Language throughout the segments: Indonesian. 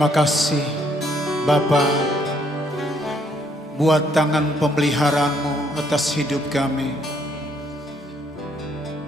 Terima kasih Bapa buat tangan pemeliharaanmu atas hidup kami.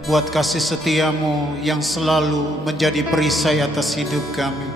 Buat kasih setiamu yang selalu menjadi perisai atas hidup kami.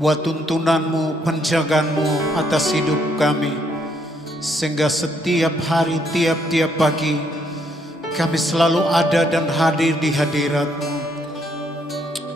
Buat tuntunanmu, penjagaanmu atas hidup kami. Sehingga setiap hari, tiap-tiap pagi kami selalu ada dan hadir di hadiratmu.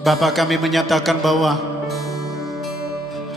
Bapak kami menyatakan bahwa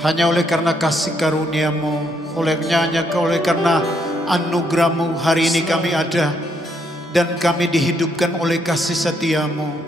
hanya oleh karena kasih karuniamu, olehnya hanya oleh karena anugerahmu hari ini kami ada dan kami dihidupkan oleh kasih setiamu.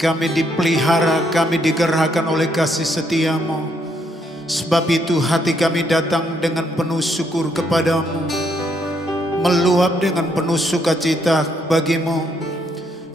Kami dipelihara, kami digerakkan oleh kasih setiamu. Sebab itu hati kami datang dengan penuh syukur kepadamu. Meluap dengan penuh sukacita bagimu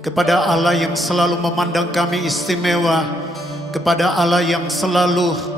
kepada Allah yang selalu memandang kami istimewa, kepada Allah yang selalu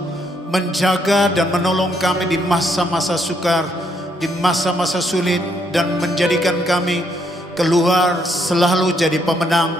menjaga dan menolong kami di masa-masa sukar, di masa-masa sulit, dan menjadikan kami keluar selalu jadi pemenang.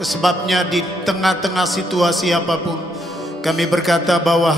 Sebabnya di tengah-tengah situasi apa pun, kami berkata bahwa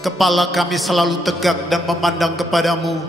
kepala kami selalu tegak dan memandang kepadamu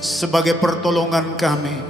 sebagai pertolongan kami.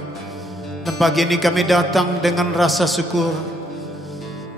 Dan pagi ini kami datang dengan rasa syukur.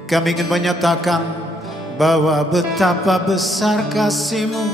Kami ingin menyatakan bahwa betapa besar kasihmu.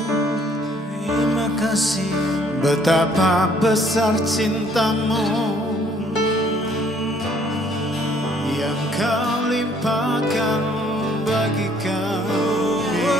Terima kasih. Betapa besar cintamu. Yang kau limpahkan bagi kami.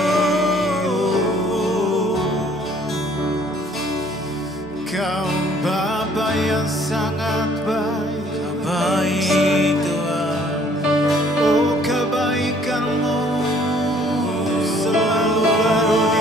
Kau Bapa yang sangat baik. Baik Tuhan. Oh kebaikanmu selalu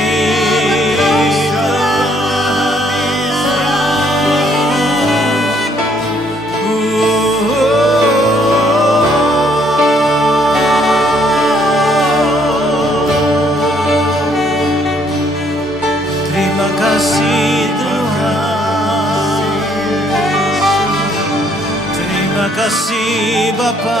Terima kasih Bapa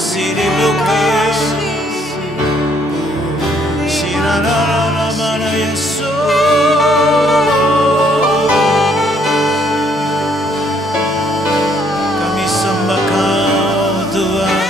Siri Bukas. Shirarara mana Yesus. Kami sembah Kau Tuhan.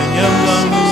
Menyembahmu.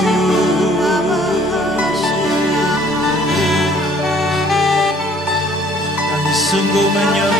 Kami sungguh menyembahmu.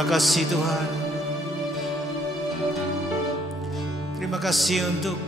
Terima kasih Tuhan. Terima kasih untuk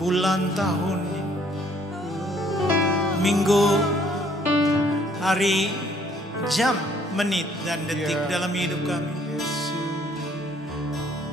bulan tahun, minggu, hari, jam, menit, dan detik Ya. dalam hidup kami.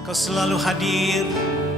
Kau selalu hadir,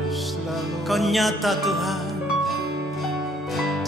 Selalu Kau nyata Tuhan.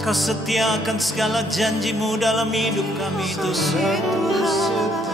Kau setia akan segala janjimu dalam hidup kami Tuhan.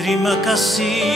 Terima kasih.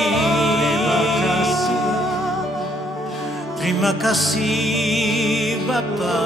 Terima kasih Bapa.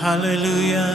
Haleluya.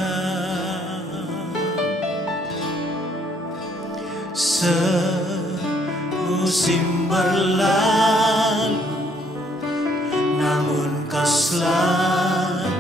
Semusim berlalu Namun kau selalu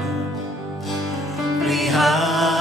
lihat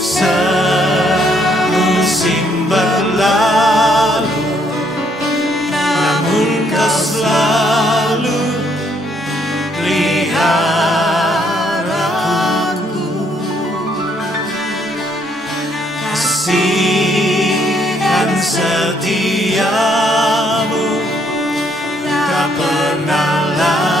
na la.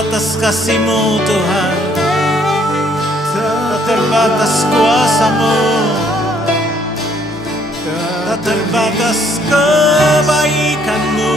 terbatas kasihmu Tuhan. Tak terbatas kuasamu. Tak terbatas kebaikanmu.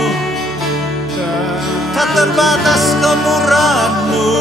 Tak terbatas kemurahanmu.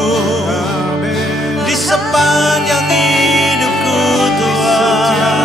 Di sepanjang hidupku Tuhan.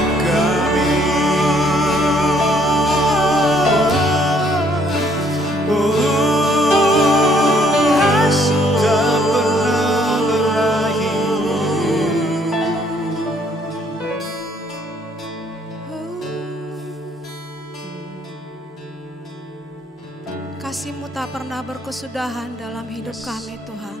Pernah berkesudahan dalam hidup kami Tuhan.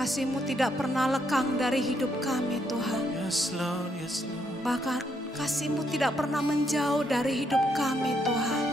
Kasih-Mu tidak pernah lekang dari hidup kami Tuhan. Yes, Lord. Yes, Lord. Bahkan kasih-Mu tidak pernah menjauh dari hidup kami Tuhan.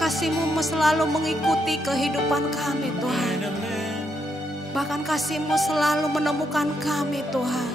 Kasih-Mu selalu mengikuti kehidupan kami Tuhan. Bahkan kasih-Mu selalu menemukan kami Tuhan.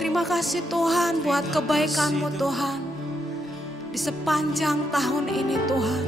Terima kasih Tuhan buat kebaikan-Mu Tuhan. Di sepanjang tahun ini Tuhan.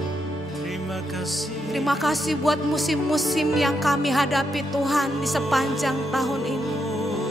Terima kasih. Terima kasih buat musim-musim yang kami hadapi Tuhan di sepanjang tahun ini. Oh.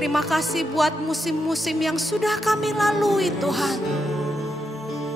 Terima kasih buat musim-musim yang sudah kami lalui Tuhan.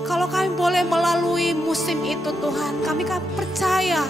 Kalau kami boleh melalui musim itu Tuhan, kami kan percaya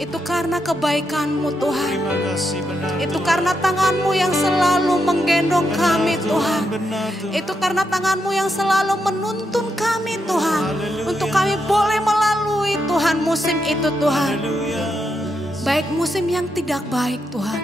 itu karena kebaikan-Mu Tuhan. Terima kasih benar. Itu karena tangan-Mu yang selalu menggendong kami Tuhan. Benar Tuhan. Itu karena tangan-Mu yang selalu menuntun kami Tuhan. Untuk kami boleh melalui Tuhan musim itu Tuhan. Baik musim yang tidak baik Tuhan.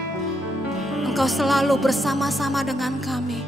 Engkau selalu bersama-sama dengan kami.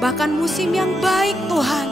Bahkan musim yang baik Tuhan.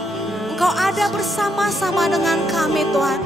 Engkau ada bersama-sama dengan kami Tuhan.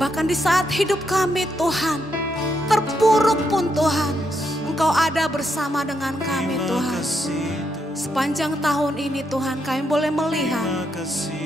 Bahkan di saat hidup kami Tuhan. Terpuruk pun Tuhan. Engkau ada bersama dengan kami Tuhan. Sepanjang tahun ini Tuhan kami boleh melihat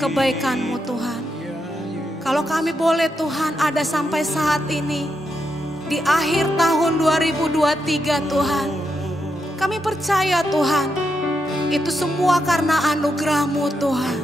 kebaikan-Mu Tuhan. Kalau kami boleh Tuhan ada sampai saat ini di akhir tahun 2023 Tuhan. Kami percaya Tuhan itu semua karena anugerah-Mu Tuhan.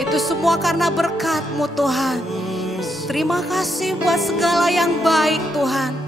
Itu semua karena berkat-Mu Tuhan. Terima kasih buat segala yang baik Tuhan.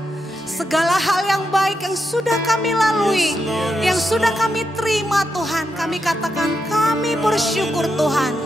Segala hal yang baik yang sudah kami lalui, yang sudah kami terima Tuhan. Kami katakan kami bersyukur Tuhan.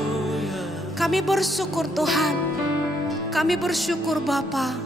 Kami bersyukur Tuhan. Kami bersyukur Bapa.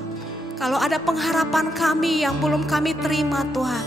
Kalau ada pengharapan kami yang belum kami terima Tuhan.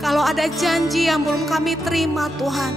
Kalau ada janji yang belum kami terima Tuhan.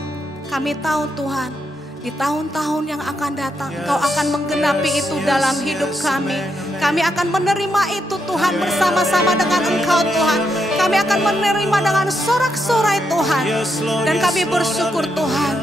Kami tahu Tuhan. Di tahun-tahun yang akan datang, Engkau akan menggenapi yes, itu yes, dalam hidup yes, kami. amen, amen. Kami akan menerima itu Tuhan bersama-sama dengan Engkau Tuhan. Kami akan menerima dengan sorak-sorai Tuhan. Yes, Dan yes, kami bersyukur. Tuhan.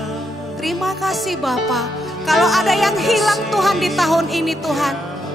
Terima kasih Bapa. Kalau ada yang hilang Tuhan di tahun ini Tuhan.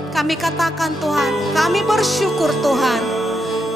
Kami katakan Tuhan, kami bersyukur Tuhan.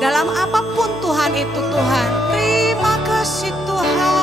Dalam apa pun Tuhan itu Tuhan. Terima kasih Tuhan.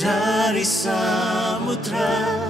Dari samudra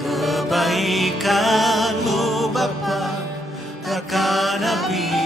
Kebaikanmu Bapa takkan habis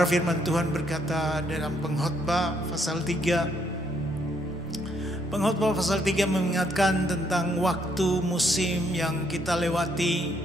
Saudara firman Tuhan berkata dalam pengkhotbah pasal 3 Pengkhotbah pasal 3 mengingatkan tentang waktu musim yang kita lewati.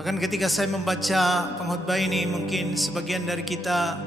Bahkan ketika saya membaca pengkhotbah ini mungkin sebagian dari kita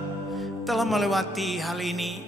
telah melewati hal ini.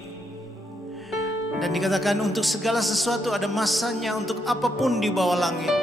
Dan dikatakan untuk segala sesuatu ada masanya untuk apa pun di bawah langit.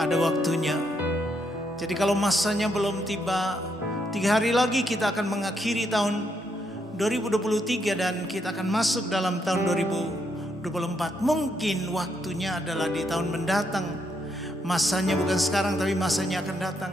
Ada waktunya. Jadi kalau masanya belum tiba, tiga hari lagi kita akan mengakhiri tahun 2023 dan kita akan masuk dalam tahun 2024. 24 mungkin waktunya adalah di tahun mendatang masanya bukan sekarang tapi masanya akan datang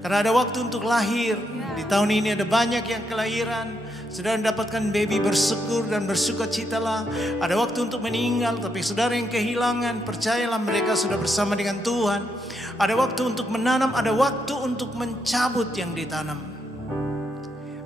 karena ada waktu untuk lahir. Di tahun ini ada banyak yang kelahiran. Saudara mendapatkan baby bersyukur dan bersuka citalah ada waktu untuk meninggal tapi saudara yang kehilangan percayalah mereka sudah bersama dengan Tuhan. Ada waktu untuk menanam ada waktu untuk mencabut yang ditanam.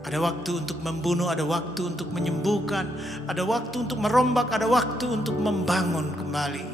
Ada waktu untuk membunuh, ada waktu untuk menyembuhkan, ada waktu untuk merombak, ada waktu untuk membangun kembali.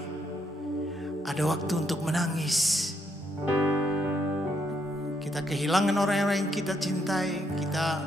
Ada waktu untuk menangis. Kita kehilangan orang-orang yang kita cintai, kita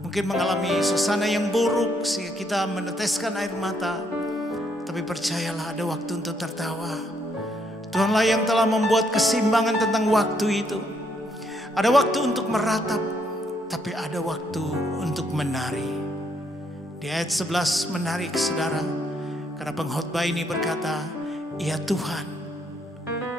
mungkin mengalami suasana yang buruk sehingga kita meneteskan air mata. Tapi percayalah ada waktu untuk tertawa. Tuhanlah yang telah membuat keseimbangan tentang waktu itu. Ada waktu untuk meratap, tapi ada waktu untuk menari. Di ayat 11 menarik saudara, karena pengkhotbah ini berkata, "Ya Tuhan,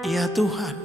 ya Tuhan,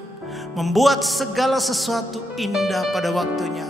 membuat segala sesuatu indah pada waktunya."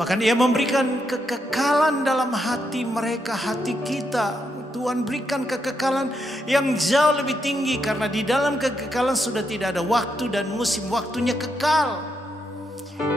Bahkan ia memberikan kekekalan dalam hati mereka, hati kita. Tuhan berikan kekekalan yang jauh lebih tinggi karena di dalam kekekalan sudah tidak ada waktu dan musim waktunya kekal.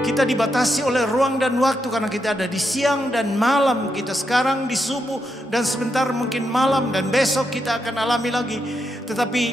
Kita dibatasi oleh ruang dan waktu karena kita ada di siang dan malam. Kita sekarang di subuh dan sebentar mungkin malam dan besok kita akan alami lagi. Tetapi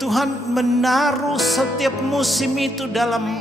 Tuhan menaruh setiap musim itu dalam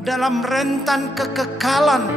dalam rentan kekekalan.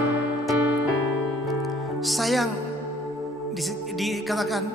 Sayang dikatakan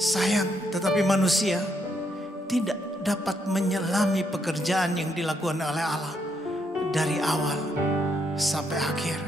sayang tetapi manusia tidak dapat menyelami pekerjaan yang dilakukan oleh Allah dari awal sampai akhir.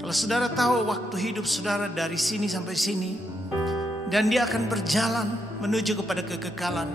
Kalau saudara tahu waktu hidup saudara dari sini sampai sini dan dia akan berjalan menuju kepada kekekalan.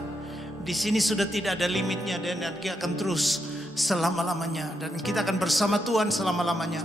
Di sini sudah tidak ada limitnya dan dia akan terus selama-lamanya dan kita akan bersama Tuhan selama-lamanya.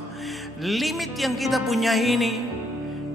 Limit yang kita punya ini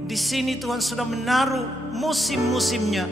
di sini Tuhan sudah menaruh musim-musimnya.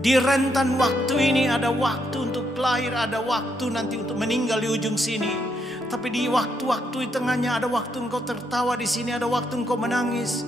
Di rentan waktu ini ada waktu untuk lahir, ada waktu nanti untuk meninggal di ujung sini. Tapi di waktu-waktu di tengahnya ada waktu engkau tertawa di sini, ada waktu engkau menangis.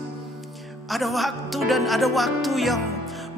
Ada waktu dan ada waktu yang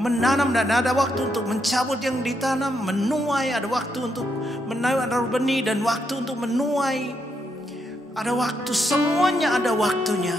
menanam dan ada waktu untuk mencabut yang ditanam, menuai, ada waktu untuk menaruh benih dan waktu untuk menuai. Ada waktu, semuanya ada waktunya.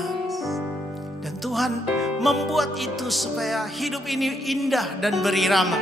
Dan Tuhan membuat itu supaya hidup ini indah dan berirama.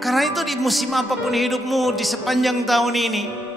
Karena itu di musim apa pun hidupmu di sepanjang tahun ini,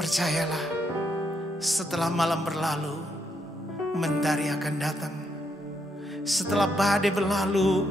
Percayalah, setelah malam berlalu, mentari akan datang. Setelah badai berlalu,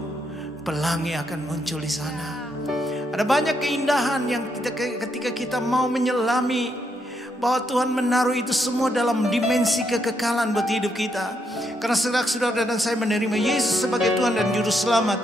pelangi akan muncul di sana. Ada banyak keindahan yang kita ketika kita mau menyelami bahwa Tuhan menaruh itu semua dalam dimensi kekekalan buat hidup kita. Karena saudara-saudara dan saya menerima Yesus sebagai Tuhan dan Juru Selamat.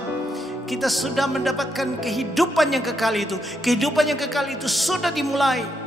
Kita sudah mendapatkan kehidupan yang kekal itu. Kehidupan yang kekal itu sudah dimulai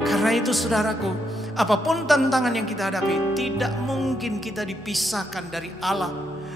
karena itu saudaraku, apa pun tantangan yang kita hadapi, tidak mungkin kita dipisahkan dari Allah,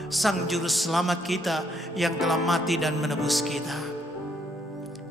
Sang Juru Selamat kita yang telah mati dan menebus kita.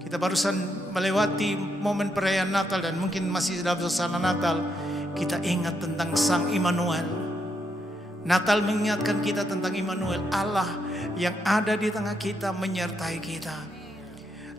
Kita barusan melewati momen perayaan Natal dan mungkin masih dalam suasana Natal, kita ingat tentang Sang Immanuel. Natal mengingatkan kita tentang Immanuel, Allah yang ada di tengah kita menyertai kita.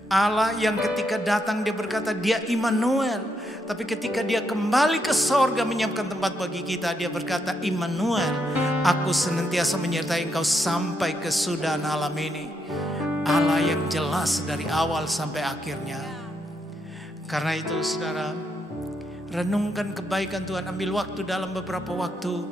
Allah yang ketika datang dia berkata dia Immanuel tapi ketika dia kembali ke sorga menyiapkan tempat bagi kita, dia berkata, Immanuel, aku senantiasa menyertai engkau sampai ke kesudahan alam ini. Allah yang jelas dari awal sampai akhirnya. Karena itu saudara, renungkan kebaikan Tuhan. Ambil waktu dalam beberapa waktu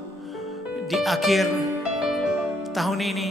di akhir tahun ini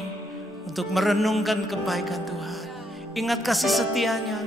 untuk merenungkan kebaikan Tuhan. Ingat kasih setianya.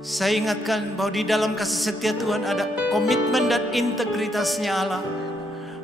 Saya ingatkan bahwa di dalam kasih setia Tuhan ada komitmen dan integritasnya Allah.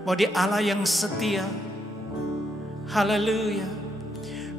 Bahwa di Allah yang setia. Haleluya.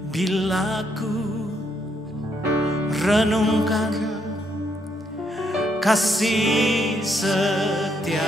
Bila ku renungkan kasih setia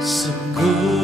Sungguh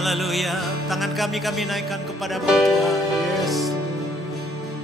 Haleluya. Tangan kami kami naikkan kepada Tuhan. Yes.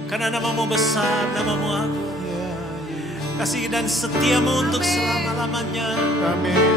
Karena namamu besar, namamu aku Kasih dan setiamu untuk selama-lamanya. Amin.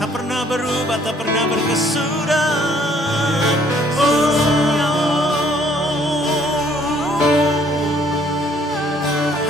Tak pernah berubah, tak pernah berkesudahan. Oh, oh, oh.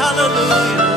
Haleluya.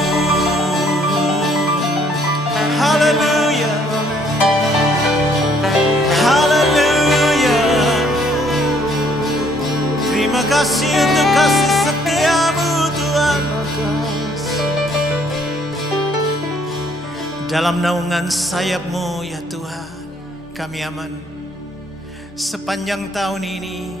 Sepanjang tahun ini,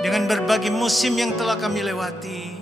dengan berbagai musim yang telah kami lewati,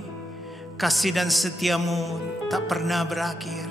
kasih dan setiamu tak pernah berakhir.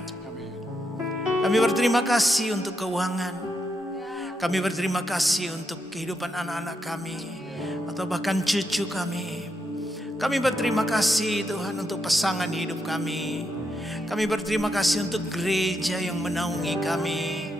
Kami berterima kasih untuk keuangan. Kami berterima kasih untuk kehidupan anak-anak kami atau bahkan cucu kami. Kami berterima kasih Tuhan untuk pasangan hidup kami. Kami berterima kasih untuk gereja yang menaungi kami.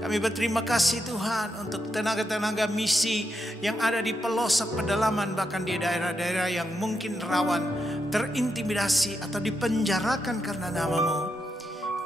Kami berterima kasih Tuhan untuk tenaga-tenaga misi yang ada di pelosok pedalaman bahkan di daerah-daerah yang mungkin rawan terintimidasi atau dipenjarakan karena namamu.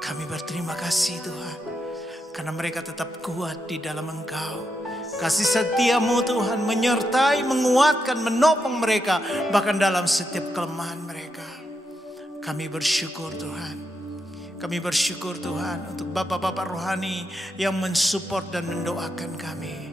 Kami berterima kasih Tuhan karena mereka tetap kuat di dalam Engkau. Kasih setiamu Tuhan menyertai, menguatkan, menopang mereka bahkan dalam setiap kelemahan mereka. Kami bersyukur Tuhan. Kami bersyukur Tuhan untuk bapak-bapak rohani yang mensupport dan mendoakan kami.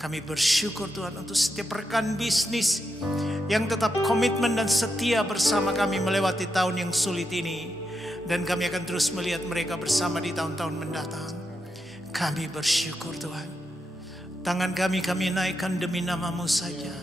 Kami bersyukur Tuhan untuk setiap rekan bisnis yang tetap komitmen dan setia bersama kami melewati tahun yang sulit ini. Dan kami akan terus melihat mereka bersama di tahun-tahun mendatang. Kami bersyukur Tuhan. Tangan kami kami naikkan demi namamu saja.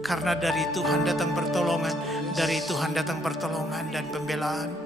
Karena dari Tuhan datang pertolongan, dari Tuhan datang pertolongan dan pembelaan.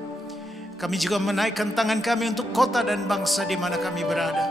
Kami juga menaikkan tangan kami untuk kota dan bangsa di mana kami berada.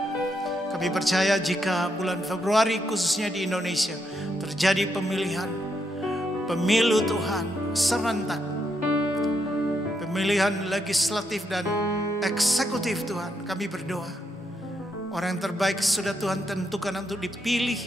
Kami percaya jika bulan Februari khususnya di Indonesia terjadi pemilihan pemilu Tuhan serentak. Pemilihan legislatif dan eksekutif Tuhan, kami berdoa. Orang yang terbaik sudah Tuhan tentukan untuk dipilih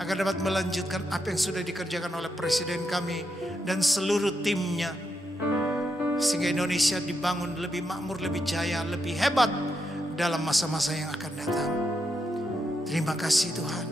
agar dapat melanjutkan apa yang sudah dikerjakan oleh presiden kami dan seluruh timnya sehingga Indonesia dibangun lebih makmur, lebih jaya, lebih hebat dalam masa-masa yang akan datang. Terima kasih Tuhan.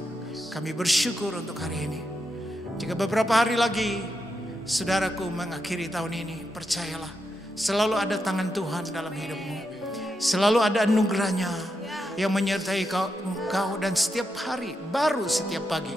Kami bersyukur untuk hari ini. Jika beberapa hari lagi saudaraku mengakhiri tahun ini, percayalah selalu ada tangan Tuhan dalam hidupmu. Selalu ada anugerahnya yang menyertai kau, engkau dan setiap hari baru setiap pagi.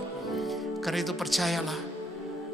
Karena itu percayalah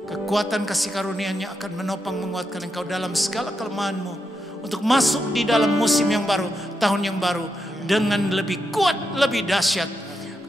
kekuatan kasih karunia-Nya akan menopang menguatkan engkau dalam segala kelemahanmu untuk masuk di dalam musim yang baru, tahun yang baru dengan lebih kuat, lebih dahsyat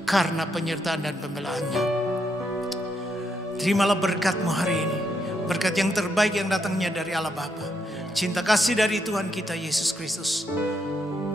karena penyertaan dan pembelaannya. Terimalah berkatmu hari ini. Berkat yang terbaik yang datangnya dari Allah Bapa. Cinta kasih dari Tuhan kita Yesus Kristus.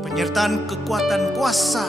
Penyertaan kekuatan kuasa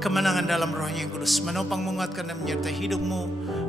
kemenangan dalam rohnya yang kudus. Menopang menguatkan dan menyertai hidupmu,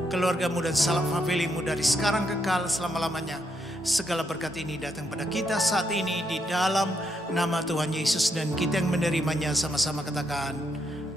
keluargamu dan salam familimu dari sekarang kekal selama-lamanya. Segala berkat ini datang pada kita saat ini di dalam nama Tuhan Yesus dan kita yang menerimanya sama-sama katakan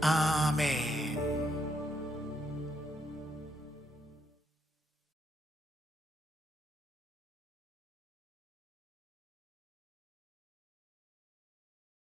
amin.